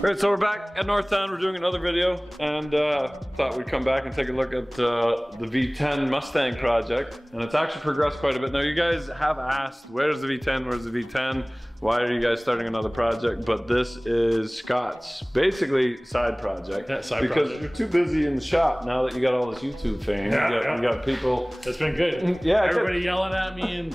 All right, so we're back at Northtown. We're doing another video and uh, thought we'd come back and take a look at uh, the V10 Mustang project. And it's actually progressed quite a bit. Now you guys have asked, where's the V10, where's the V10? Why are you guys starting another project? But this is Scott's basically side project. Yeah, side because project. you're too busy in the shop now that you got all this YouTube fame. Yeah, you, got, yeah. you got people. It's been good. Yeah, good. Everybody yelling at me and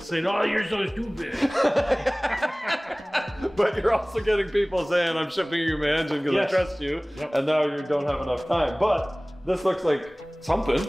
saying, oh, you're so stupid. but you're also getting people saying, I'm shipping you my engine because Yes. I trust you. Yep. And now you don't have enough time. But this looks like something.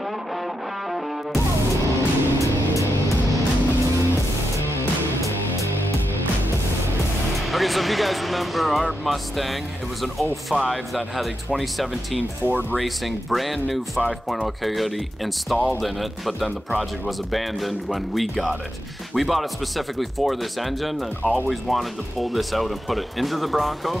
So if you guys remember our Mustang, it was an 05 that had a 2017 Ford Racing brand new 5.0 Coyote installed in it, but then the project was abandoned when we got it. We bought it specifically for this engine and always wanted to pull this out and put it into the Bronco.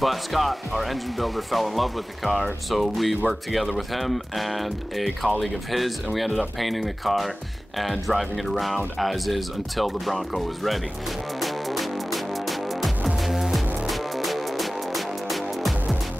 But Scott, our engine builder, fell in love with the car, so we worked together with him and a colleague of his, and we ended up painting the car and driving it around as is until the Bronco was ready.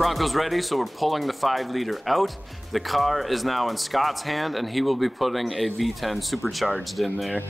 Bronco's ready, so we're pulling the five liter out. The car is now in Scott's hand and he will be putting a V10 supercharged in there.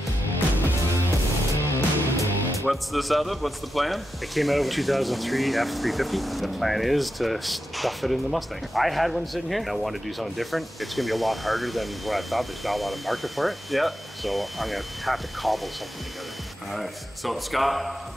What's this out of? What's the plan? It came out of a 2003 F350. The plan is to stuff it in the Mustang. I had one sitting here. and I want to do something different. It's going to be a lot harder than what I thought. There's not a lot of market for it. Yeah. So I'm going to have to cobble something together. All right. So Scott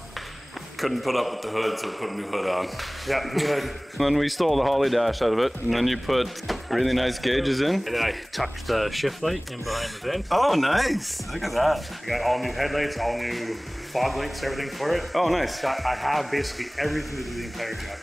couldn't put up with the hood, so put a new hood on. Yeah, good. Then we stole the Holley Dash out of it, and then you put really nice gauges in. And then I tucked the shift light in behind the vent. Oh, nice. Look at that. I got all new headlights, all new fog lights, everything for it. Oh, nice. So I have basically everything to do the entire job.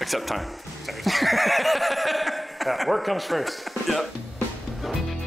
Except time. Sorry. Yeah, work comes first. Yep.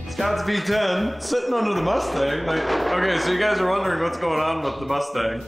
Scott's V10 sitting under the Mustang. Like, okay, so you guys are wondering what's going on with the Mustang,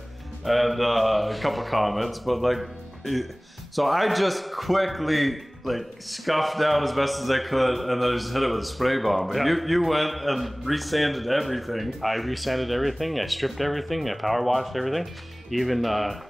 and uh, a couple comments, but like, it- so I just quickly like scuffed down as best as I could, and then I just hit it with a spray bomb. But Yeah. you you went and resanded everything. I resanded everything. I stripped everything. I power washed everything. Even uh,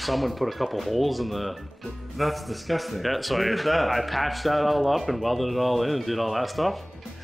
someone put a couple holes in the. That's disgusting. Yeah, so I, that? I patched that all up and welded it all in and did all that stuff.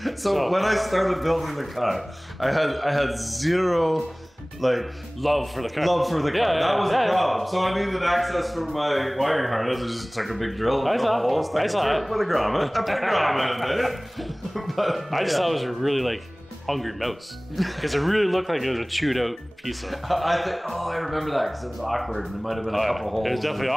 so, so- when I started building the car, I had I had zero like Love for the car. love for the car. Yeah, yeah, that was yeah, the yeah. problem. So I needed access for my wiring harness. I just took a big drill, I saw holes, I saw it. Put a grommet. I put a grommet in there. But, I just yeah. thought it was a really like hungry mouse because it really looked like it was a chewed out piece of. I think. Oh, I remember that because it was awkward and it might have been a Oh, couple holes. it was definitely and-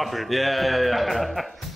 awkward. Yeah, yeah, yeah. yeah.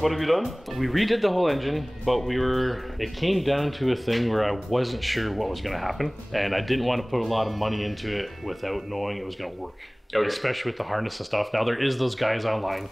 what have you done? We redid the whole engine, but we were, it came down to a thing where I wasn't sure what was gonna happen. And I didn't want to put a lot of money into it without knowing it was gonna work. Okay. Especially with the harness and stuff. Now there is those guys online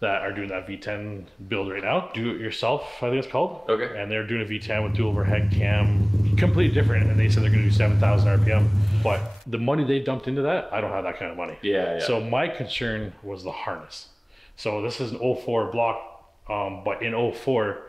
that are doing that V10 build right now. Do it yourself, I think it's called. Okay. And they're doing a V10 with dual overhead cam, completely different. And they said they're gonna do 7,000 RPM. But the money they dumped into that, I don't have that kind of money. Yeah, yeah. So my concern was the harness. So this is an 04 block, um, but in 04,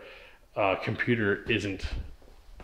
uh, computer isn't.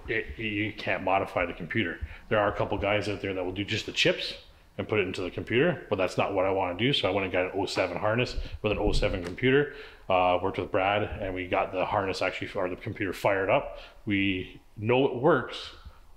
It, you can't modify the computer. There are a couple guys out there that will do just the chips and put it into the computer, but that's not what I want to do. So I went and got an 07 harness with an 07 computer. Uh, worked with Brad, and we got the harness actually or the computer fired up. We know it works,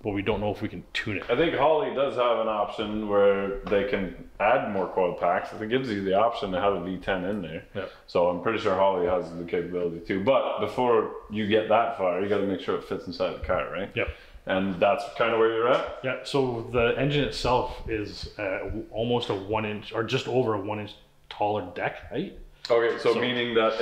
but we don't know if we can tune it. I think Holley does have an option where they can add more coil packs. It gives you the option to have a V10 in there. Yep. So I'm pretty sure Holley has the capability too. But before you get that far, you got to make sure it fits inside the car, right? Yep. And that's kind of where you're at. Yeah, so the engine itself is uh, almost a one inch or just over a one inch taller deck height. Okay, so, So- meaning that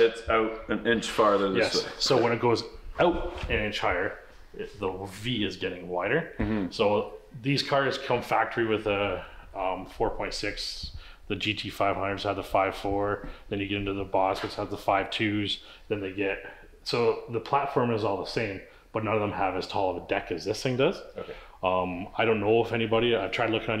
it's out an inch farther this Yes. way. So when it goes out an inch higher, it, the V is getting wider. So these cars come factory with a um, 4.6. The GT500s have the 5.4. Then you get into the Boss, which has the 5.2s. Then they get so the platform is all the same, but none of them have as tall of a deck as this thing does. Okay. Um, I don't know if anybody. I've tried looking on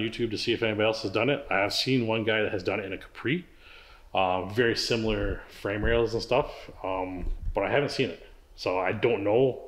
YouTube to see if anybody else has done it. I have seen one guy that has done it in a Capri, uh, very similar frame rails and stuff, um, but I haven't seen it, so I don't know.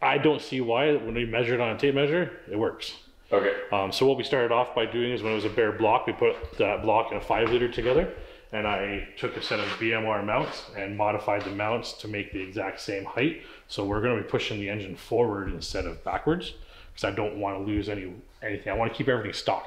I don't see why when we measure it on a tape measure, it works. Okay. Um, so what we started off by doing is when it was a bare block, we put that block and a five liter together, and I took a set of BMR mounts and modified the mounts to make the exact same height. So we're going to be pushing the engine forward instead of backwards, because I don't want to lose any anything. I want to keep everything stock.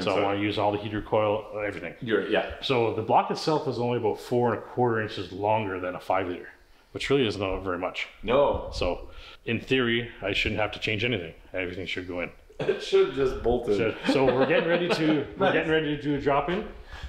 So I want to use all the heater coil, everything. You're yeah. So the block itself is only about four and a quarter inches longer than a five liter, which really is not very much. No. So in theory, I shouldn't have to change anything. Everything should go in. It should just bolted. So, so we're getting ready to we're getting ready to do a drop in.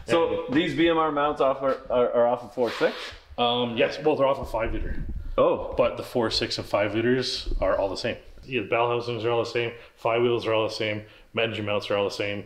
So these BMR mounts off are, are, are off of four six. Um, yes, both are off a five liter, Oh. but the four, six, and five liters are all the same. Yeah, the bell housings are all the same. Flywheels are all the same. Engine mounts are all the same.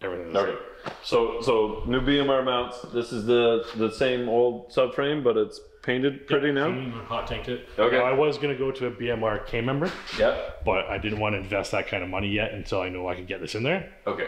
Everything. Is the Okay. So so new BMR mounts. This is the the same old subframe, but it's painted pretty now. same. Hot tanked it. Okay. Now, I was gonna go to a BMR K member, Yep. but I didn't want to invest that kind of money yet until I know I could get this in there. Okay.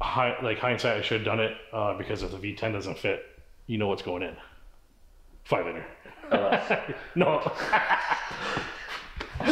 Hi, like hindsight, I should have done it uh, because if the V10 doesn't fit, you know what's going in. Five liter. no.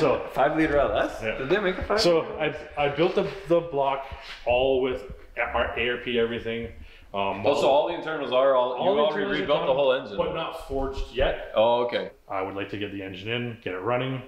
so Five liter LS. Yeah. Did they make a five? so I I built the the block all with our ARP everything. Um, oh, so all the internals are all. all you already rebuilt done, the whole engine. but not forged yet. Oh, okay. I would like to get the engine in, get it running.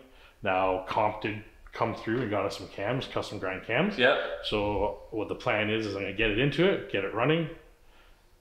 Now Comp did come through and got us some cams, custom grind cams. Yep. So what the plan is is I'm gonna get it into it, get it running,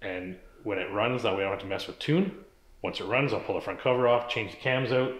and when it runs, that way I don't have to mess with tune. Once it runs, I'll pull the front cover off, change the cams out,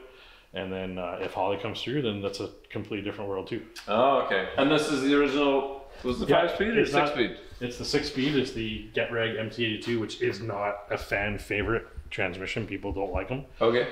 and then uh, if Holley comes through, then that's a completely different world too. Oh, okay. And this is the original. Was the Yeah, five speed or it's six not- speed? It's the six speed. It's the Getrag MT82, which is not a fan favorite transmission. People don't like them. Okay.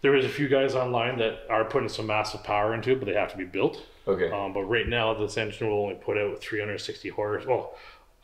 There is a few guys online that are putting some massive power into it, but they have to be built. Okay. Um, but right now, this engine will only put out 360 horse. Well,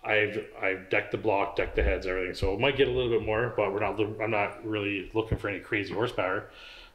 I've I've decked the block, decked the heads, everything. So it might get a little bit more, but we're not. I'm not really looking for any crazy horsepower.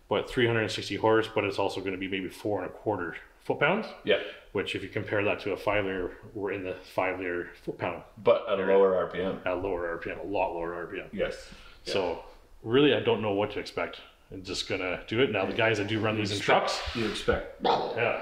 But 360 horse, but it's also going to be maybe four and a quarter foot pounds. yeah. Which, if you compare that to a five liter, we're in the five liter foot pound But at a lower RPM. at lower RPM, a lot lower RPM. Yes. So really, I don't know what to expect. I'm just gonna do it now. The guys that do run these in trucks, You expect. yeah.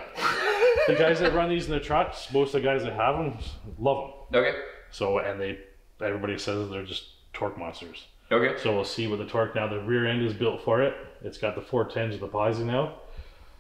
the guys that run these in the trucks, most of the guys that have them love them. Okay. So and they, everybody says they're just torque monsters. Okay. So we'll see what the torque now. The rear end is built for it. It's got the 410s of the Posi now.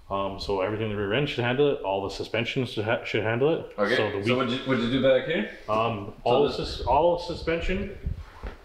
Um, so everything in the rear end should handle it. All the suspensions should, ha- should handle it. Okay. So So, the weak, would you would you do back here? um, all this- sus- all suspension.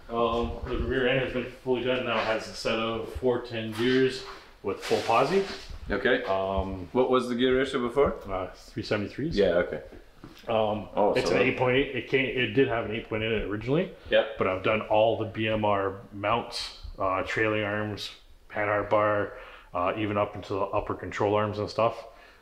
Um, the rear end has been fully done. Now it has a set of 410 gears with full Posi. Okay. Um, What was the gear ratio before? uh, 373s. Yeah. Okay. Um, Oh, it's so an 8.8. It came. It did have an 8.8 in it originally, Yep. but I've done all the BMR mounts, uh, trailing arms, panhard bar, uh, even up into the upper control arms and stuff.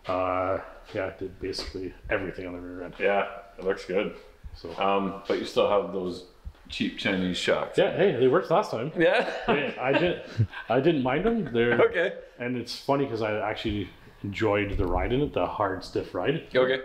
Uh, yeah, I did basically everything on the rear end. Yeah. It looks good. So Um, but you still have those cheap Chinese shocks. yeah, hey, they worked last time. Yeah. Yeah, I didn't. I didn't mind them. They're okay. and it's funny because I actually enjoyed the ride in it, the hard, stiff ride, Okay.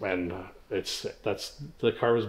and uh, it's that's the car was.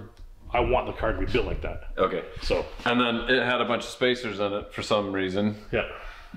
I want the car to be built like that. Okay. So And then it had a bunch of spacers in it for some reason yeah,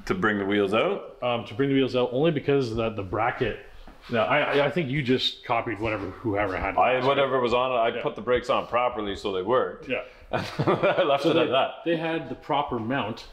to bring the wheels out. um, to bring the wheels out only because that the bracket. Now I I- I think you just copied whatever whoever had. I whatever was on it, I put the brakes on properly so they worked. yeah. I left it they, at that. they had the proper mount,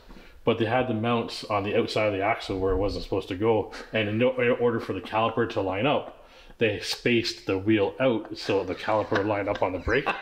but they had the mounts on the outside of the axle where it wasn't supposed to go. And in, no, in order for the caliper to line up, they spaced the wheel out so the caliper lined up on the brake.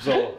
So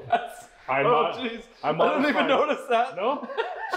I'm Oh not. jeez. I'm I didn't even notice that. No.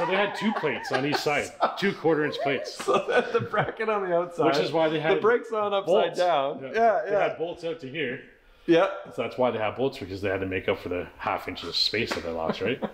So they had two plates on each side, two quarter inch plates. So that the bracket on the outside. Which is why they had the brakes on upside bolts. down. Yeah, They yeah. had bolts out to here. Yeah. So that's why they have bolts because they had to make up for the half inch of space that they lost, right?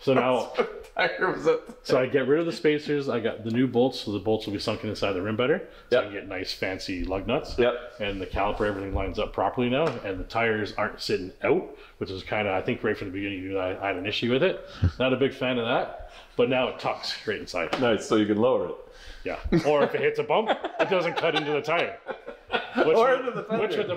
So now, Tire was so I get rid of the spacers. I got the new bolts, so the bolts will be sunken inside the rim better. So I can get nice fancy lug nuts. Yep. And the caliper, everything lines up properly now, and the tires aren't sitting out, which is kind of I think right from the beginning I, I had an issue with it. Not a big fan of that, but now it tucks right inside. Nice, so you can lower it. Yeah. Or if it hits a bump, it doesn't cut into the tire. Which, Or into the fender. which what the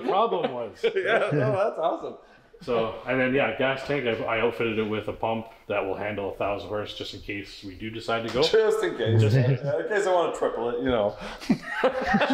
problem was. Yeah, no, that's awesome. So, and then yeah, gas tank. I, I outfitted it with a pump that will handle a thousand horse just in case we do decide to go. Just in case. Just in case I want to triple it, you know.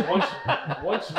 once, once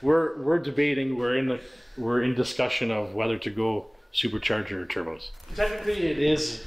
we're we're debating, we're in the we're in discussion of whether to go supercharger or turbos. Technically, it is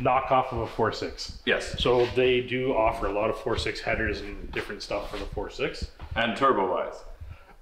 knockoff of a four six. Yes. So they do offer a lot of four six headers and different stuff for the four six. And turbo wise.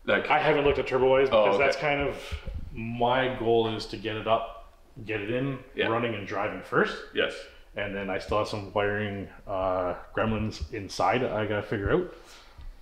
Like, I haven't looked at turbo wise because Oh, okay. that's kind of my goal is to get it up, get it in, Yeah. running and driving first. yes. and then I still have some wiring uh, gremlins inside I gotta figure out.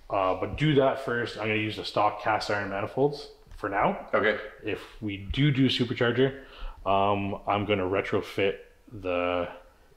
Uh, but do that first. I'm gonna use the stock cast iron manifolds for now. Okay. If we do do supercharger, um, I'm gonna retrofit the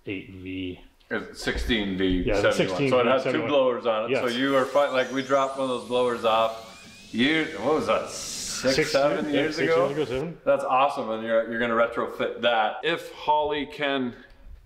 8V. It's 16V Yeah, 16V so it has two blowers on it. So you are fi- like we dropped one of those blowers off. You what was that? Six, seven years six ago. years ago, seven. That's awesome, and you're you're gonna retrofit that. If Holley can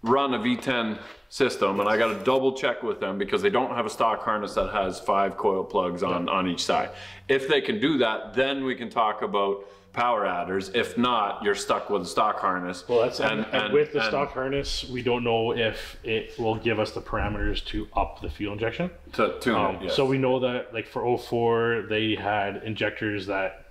run a V10 system, and I got to double check with them because they don't have a stock harness that has five coil plugs on on each side. If they can do that, then we can talk about power adders. If not, you're stuck with a stock harness. Well, that's and, and, with the and stock harness, we don't know if it will give us the parameters to up the fuel injection. to tune Um, it. Yes. So we know that, like for 04, they had injectors that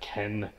can,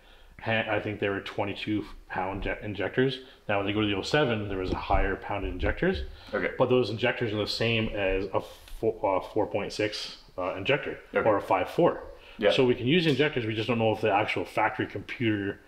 I think they were 22 pound injectors. Now when they go to the 07, there was a higher pounded injectors. Okay. But those injectors are the same as a uh, 4.6 uh, injector Okay. or a 5.4. Yeah. So we can use injectors. We just don't know if the actual factory computer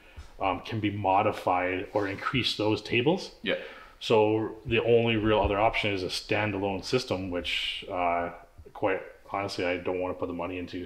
um, can be modified or increase those tables. yeah. So the only real other option is a standalone system, which uh, quite honestly I don't want to put the money into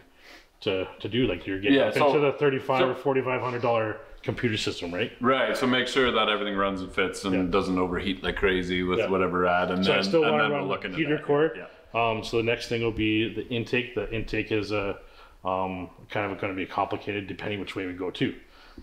to to do. Like you're getting Yeah, up so- into the thirty five so- or forty five hundred dollar computer system, right? Right. So make sure that everything runs and fits and Yeah. doesn't overheat like crazy with Yeah. whatever add, and So I then still and want to run heater core. Yeah. Um, so the next thing will be the intake. The intake is a um, kind of going to be complicated depending which way we go to.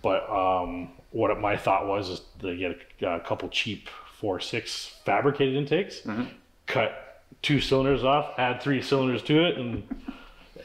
But um, what my thought was is to get a, a couple cheap four six fabricated intakes, Mm-hmm. cut two cylinders off, add three cylinders to it, and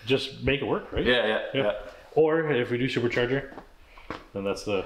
just make it work, right? Yeah, yeah, yeah. Or if we do supercharger, then that's the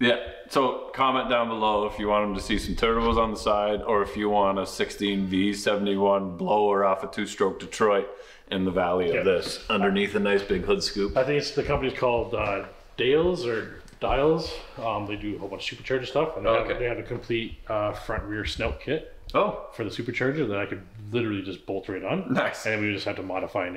Yeah. So comment down below if you want them to see some turbos on the side, or if you want a 16V71 blower off a two-stroke Detroit in the valley Yeah. of this, underneath a nice big hood scoop. I think it's the company's called uh, Dales or Dials. Um, they do a whole bunch of supercharger stuff, and they, Okay. have, they have a complete uh, front rear snout kit Oh, for the supercharger that I could literally just bolt right on. Nice. And we just have to modify an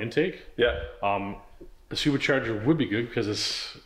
intake. yeah, Um, the supercharger would be good because it's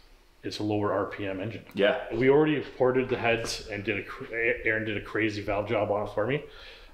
it's a lower RPM engine. yeah. We already ported the heads and did a Aaron did a crazy valve job on it for me.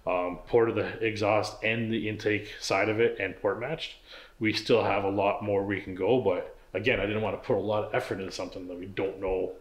Um, ported the exhaust and the intake side of it and port matched. We still have a lot more we can go, but again, I didn't want to put a lot of effort into something that we don't know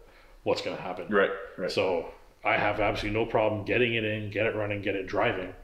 what's going to happen. Right, right. So I have absolutely no problem getting it in, get it running, get it driving,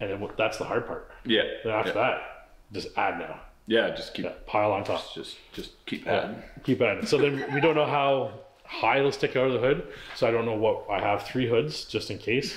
and then that's the hard part. yeah, Then after yeah. that, just add now, yeah. Just keep, yeah, pile on top. just, just keep adding. Keep adding. So then we don't know how high it'll stick out of the hood. So I don't know what I have three hoods just in case.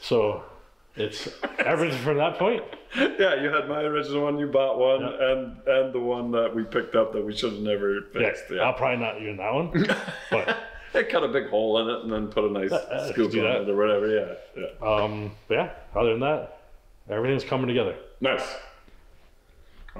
So it's everything from that point. Yeah, you had my original one. You bought one, Yeah. and and the one that we picked up that we should have never fixed. Yeah, fixed. I'll probably not use that one, but It cut a big hole in it and then put a nice uh, scoop do on that. it or whatever. Yeah, yeah. um, but yeah. Other than that, everything's coming together. Nice.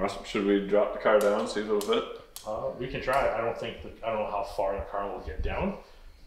Awesome. Should we drop the car down, see if it'll fit? Uh, we can try. I don't think that, I don't know how far the car will get down,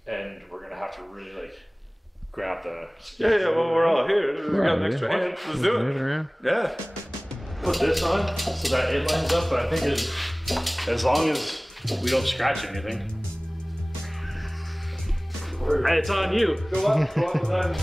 and we're gonna have to really like grab the. Yeah, yeah. Well, we're all here. We got an yeah. extra hand. Let's do Move it it. Yeah. put this on so that it lines up, but I think as, as long as we don't scratch anything. Hey, it's on you. Go up. Go up.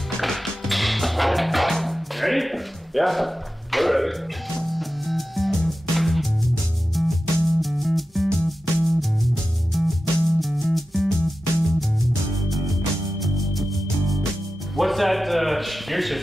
Ready? Yeah. We're ready.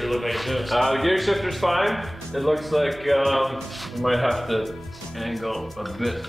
Look nice too. Uh, the gear shifter's fine. It looks like um, we might have to angle a bit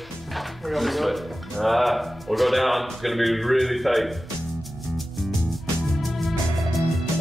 this way. Ah, we'll go down. It's gonna be really tight.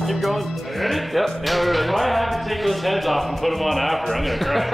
Keep going. Ready? Yep. Yeah, we're If. I have to take those heads off and put them on after, I'm gonna cry.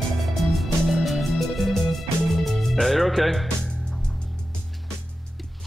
Yeah, you're okay.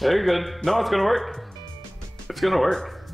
Yeah, you're good. No, it's gonna work. It's gonna work.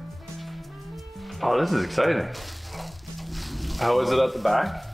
Oh, this is exciting. How is it at the back?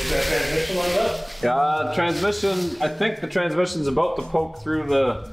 Is that transmission lined up? Yeah, transmission. I think the transmission's about to poke through the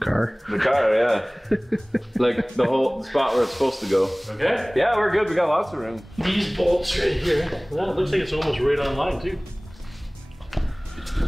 Car. the car. Yeah, like the whole spot where it's supposed to go. Okay. Yeah, we're good. We got lots of room. These bolts right here. Well, it looks like it's almost right on line too.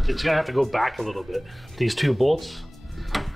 It's gonna have to go back a little bit. These two bolts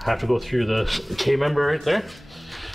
have to go through the K member right there.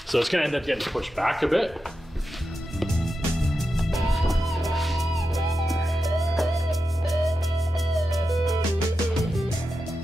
So it's gonna end up getting pushed back a bit.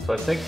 So I think.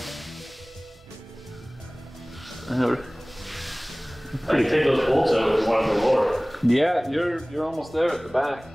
I can take those bolts out if you want to go lower. Yeah, you're you're almost there at the back.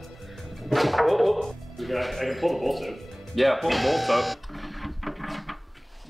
Oh, oh. We got, I can pull the bolts out. Yeah, pull the bolts up.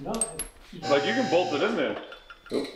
No. Like you can bolt it in there. Oop.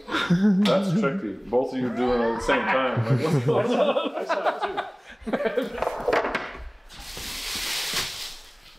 That's tricky. Both of you doing it at the same time. Like, what's going on? I saw it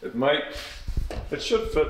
too. It might. It should fit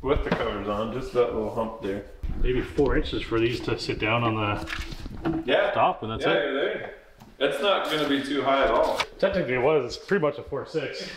with the covers on. Just that little hump there. Maybe four inches for these to sit down on the Yeah. top, and that's yeah, it. you're there. It's not going to be too high at all. Technically, it was. It's pretty much a four six.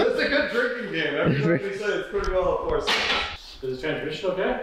It's a good drinking game. Every time we say it's pretty well a force. Is the transmission okay?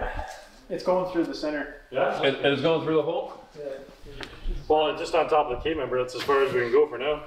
It's going through the center. Yeah. It, it's going through the hole. Yeah. Well, it's just on top of the K member. That's as far as we can go for now.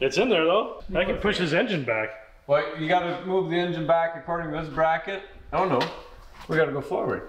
it's in there though. I can push his engine back. Well, you got to move the engine back according to this bracket. I don't know. We got to go forward.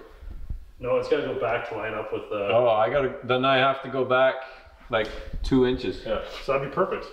No, it's got to go back to line up with the. Oh, I got to. Then I have to go back like two inches. Yeah, so that'd be perfect.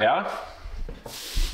Yeah.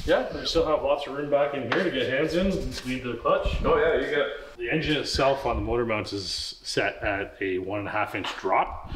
Yeah, we still have lots of room back in here to get hands in, lead to the clutch. Oh yeah, you got. The engine itself on the motor mounts is set at a one and a half inch drop.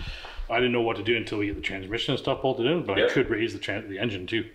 I didn't know what to do until we get the transmission and stuff bolted in, but Yeah. I could raise the tran- the engine too.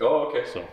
Oh okay. So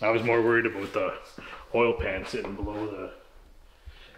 I was more worried about the oil pan sitting below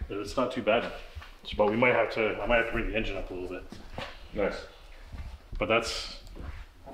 the. It's not too bad. But we might have to. I might have to bring the engine up a little bit. Nice. But that's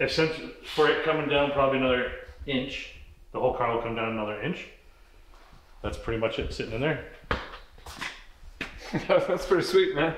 essentially for it coming down probably another inch. The whole car will come down another inch. That's pretty much it sitting in there. that's pretty sweet, man.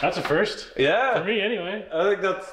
That's a first Yeah. for me, anyway. I think that's.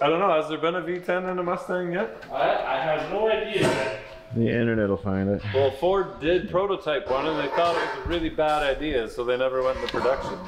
I don't know. Has there been a V10 in a Mustang yet? I, I have no idea. The internet will find it. Well, Ford did prototype one, and they thought it was a really bad idea, so they never went into production.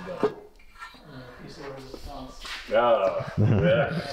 Yeah. Yeah.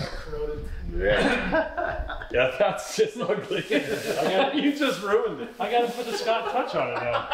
Yeah. Yeah, that's just ugly. you just ruined it. I gotta put the Scott touch on it now.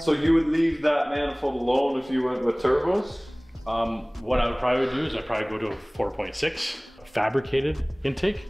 So you would leave that manifold alone if you went with turbos? Um, what I would probably do is I'd probably go to a 4.6 fabricated intake.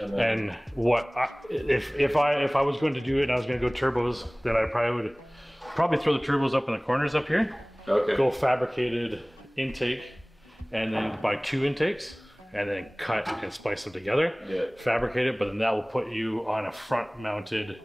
And then, And what I, if if I if I was going to do it and I was going to go turbos, then I probably would probably throw the turbos up in the corners up here, okay. go fabricated intake, and then buy two intakes, and then cut and splice them together. Yeah. Fabricate it, but then that will put you on a front mounted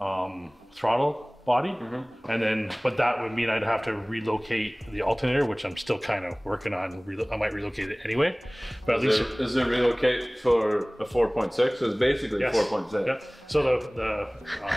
um, throttle body, Mm-hmm. and then but that would mean I'd have to relocate the alternator, which I'm still kind of working on. Relo- I might relocate it anyway, but at Is least there, is there relocate for a 4.6? So It's basically Yes. 4.6. Yeah. So the the um,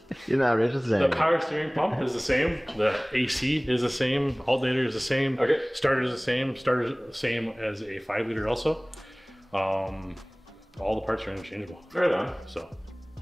You're not rich as the power steering pump is the same. The AC is the same. Alternator is the same. Okay. Starter is the same. Starter is the same as a five liter also. Um, all the parts are interchangeable. Right on. So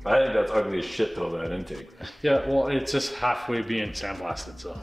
I think that's ugly as shit though, that intake. yeah, well, it's just halfway being sandblasted. So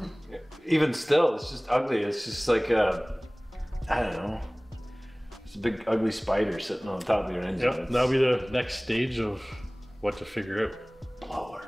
Even still, it's just ugly. It's just like a, I don't know. It's a big ugly spider sitting on top of your engine. yeah, It's- that'll be the next stage of what to figure out. blower.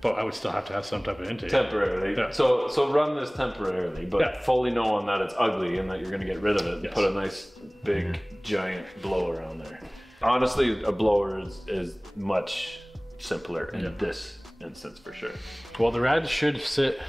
But I would still have to have some type of intake. Temporarily. Yeah. So so run this temporarily, but Yeah. fully knowing that it's ugly and that you're gonna get rid of it and Yes. put a nice big giant blower on there. Honestly, a blower is, is much simpler in this instance for sure. Well, the rad should sit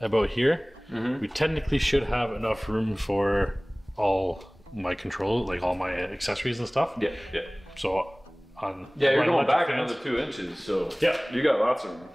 about here. Mm-hmm. We technically should have enough room for all my control, like all my accessories and stuff. Yeah, yeah. So on Yeah, you're going electric back fans- another two inches, so Yeah. you got lots of room.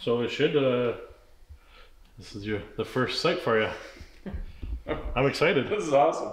So it should. Uh, this is your the first site for you. I'm excited. This is awesome.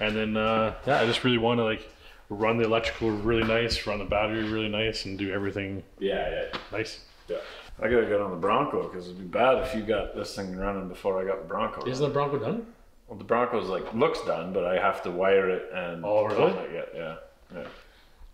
And then uh, yeah, I just really want to like run the electrical really nice, run the battery really nice, and do everything Yeah, yeah, nice. yeah. I gotta get on the Bronco because it'd be bad if you got this thing running before I got the Bronco. running. Isn't the Bronco done? Well, the Bronco's like looks done, but I have to wire it and Oh, really? film it yet. Yeah, yeah.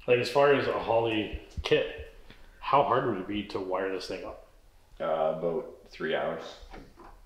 Like as far as a Holley kit, how hard would it be to wire this thing up? Uh, about three hours.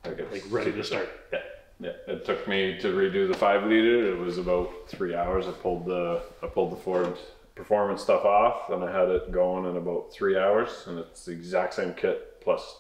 Like, Like ready to start. Yeah, yeah. It took me to redo the five liter. It was about three hours. I pulled the I pulled the Ford performance stuff off, and I had it going in about three hours. And it's the exact same kit plus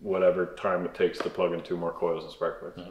whatever time it takes to plug in two more coils and spark plugs.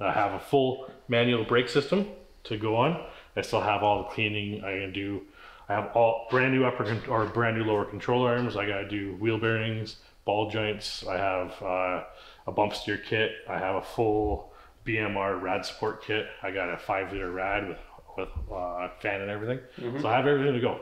I have a full manual brake system to go on. I still have all the cleaning I can do. I have all brand new upper con- or brand new lower control arms. I gotta do wheel bearings, ball joints. I have uh, a bump steer kit. I have a full BMR rad support kit. I got a five liter rad with with uh, fan and everything. So I have everything to go.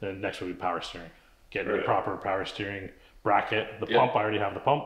Then next will be power steering. Getting the proper power steering bracket. The Yeah. pump I already have the pump.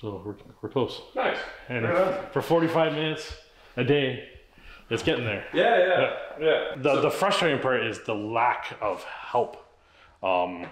So we're, we're close. Nice. And Right for 45 minutes a day, it's getting there. Yeah, yeah, yeah. The, the frustrating part is the lack of help. Um,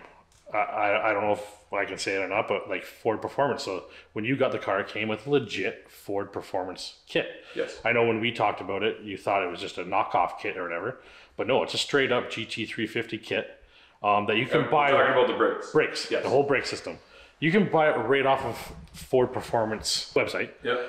I, I, don't know if I can say it or not, but like Ford Performance. So when you got the car, it came with a legit Ford Performance kit. Yes. I know when we talked about it, you thought it was just a knockoff kit or whatever, but no, it's a straight up GT350 kit um, that you can buy. Talking about the brakes. brakes, Yes. the whole brake system. You can buy it right off of Ford Performance website Yep.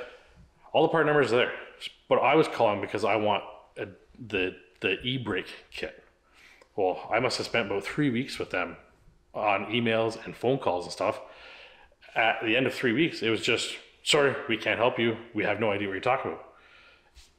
all the part numbers are there. But I was calling because I want a, the the e brake kit. Well, I must have spent about three weeks with them on emails and phone calls and stuff. At the end of three weeks, it was just sorry, we can't help you. We have no idea what you're talking about.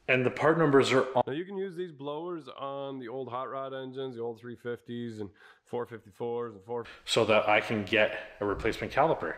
And the part numbers are on. Now you can use these blowers on the old hot rod engines, the old 350s and 454s and 4. so that I can get a replacement caliper.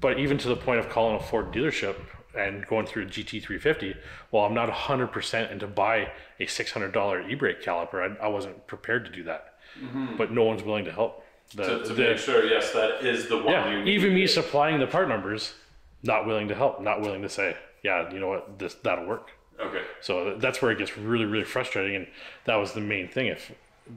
But even to the point of calling a Ford dealership and going through a GT350, well, I'm not 100% into buy a $600 e-brake caliper. I, I wasn't prepared to do that. Mm-hmm. But no one's willing to help. The, To, to the- make sure, yes, that is the one yeah, you need. even me supplying the part numbers, not willing to help, not willing to say, yeah, you know what, this that'll work. Okay. So that's where it gets really, really frustrating, and that was the main thing. If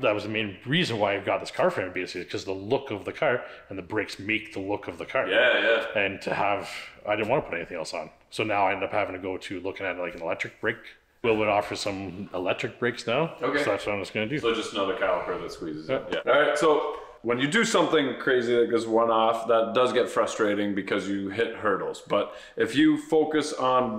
that was the main reason why I got this car frame, basically, because the look of the car and the brakes make the look of the car. Yeah, yeah. And to have, I didn't want to put anything else on, so now I end up having to go to looking at like an electric brake. Wilwood offer some electric brakes now. Okay. So that's what I'm just gonna do. So just another caliper that squeezes it. Yeah. All right. So when you do something crazy like this one off, that does get frustrating because you hit hurdles. But if you focus on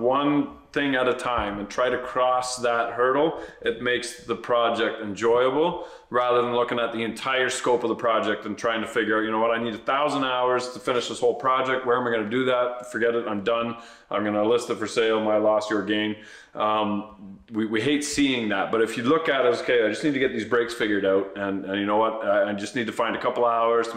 one thing at a time and try to cross that hurdle, it makes the project enjoyable rather than looking at the entire scope of the project and trying to figure out, you know what, I need a thousand hours to finish this whole project. Where am I going to do that? Forget it. I'm done. I'm going to list it for sale. My loss, your gain. Um, we, we hate seeing that, but if you look at it as, okay, I just need to get these breaks figured out, and, and you know what, I, just need to find a couple hours to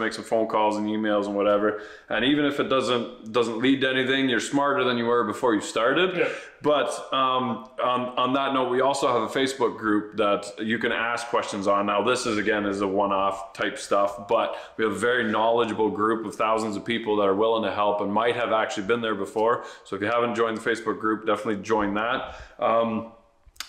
make some phone calls and emails and whatever. And even if it doesn't doesn't lead to anything, you're smarter than you were before you started. Yeah. But um, on, on that note, we also have a Facebook group that you can ask questions on. Now, this is again is a one-off type stuff, but we have a very knowledgeable group of thousands of people that are willing to help and might have actually been there before. So if you haven't joined the Facebook group, definitely join that. Um,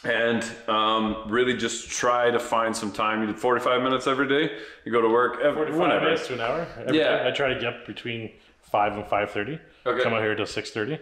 and um, really just try to find some time. You do 45 minutes every day. You go to work every 45 whenever. minutes to an hour. every Yeah. day. I try to get between five and five thirty. Okay. Come out here till six thirty.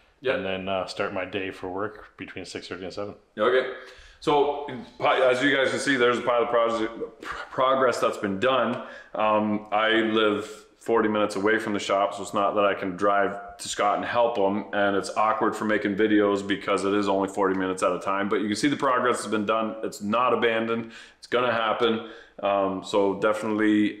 Yeah. And then uh, start my day for work between six thirty and seven. Okay. So as you guys can see, there's a pile of project, progress that's been done. Um, I live 40 minutes away from the shop, so it's not that I can drive to Scott and help him. and it's awkward for making videos because it is only 40 minutes at a time. But you can see the progress has been done. It's not abandoned. It's gonna happen. Um, so definitely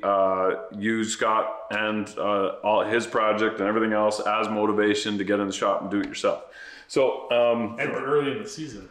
uh, use Scott and uh, all his project and everything else as motivation to get in the shop and do it yourself. So um, And we're early in the season.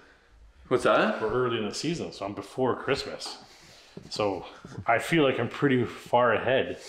what's that? We're early in the season, so I'm before Christmas. So I feel like I'm pretty far ahead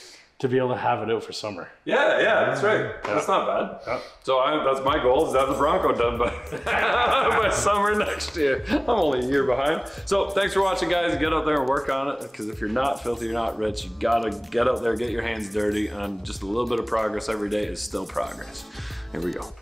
to be able to have it out for summer. Yeah, yeah, that's right. That's not bad. Yeah. So I, that's my goal is to have the Bronco done by by summer next year. I'm only a year behind. So thanks for watching, guys. Get out there and work on it because if you're not filthy, you're not rich. You gotta get out there, get your hands dirty, and just a little bit of progress every day is still progress. Here we go.